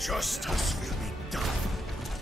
Justice will be done.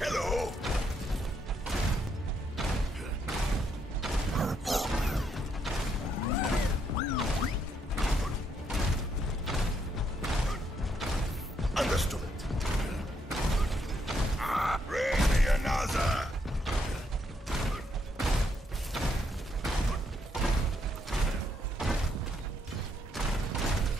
Hello. Understood.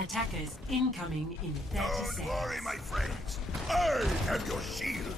Attackers incoming in 30 Don't seconds. worry, my friends. I have your shield.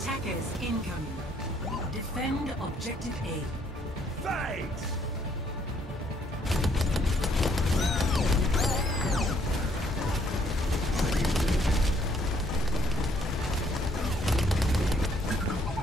Attackers incoming. Defend objective A. Fight!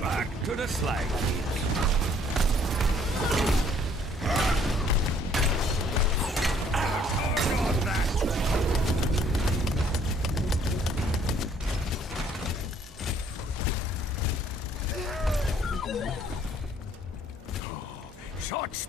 Back to the slag.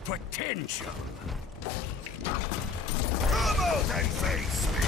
Potential. Come out and face me.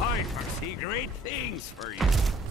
I foresee great things for you.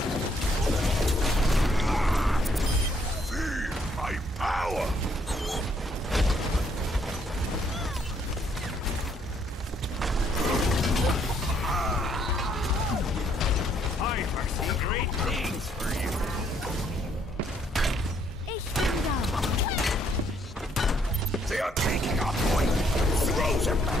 Are taking our point. Throw them back.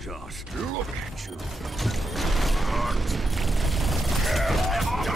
Just look at you. Armor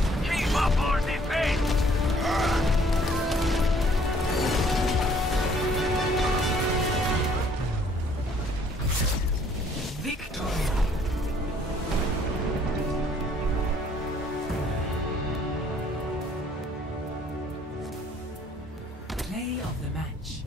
the match.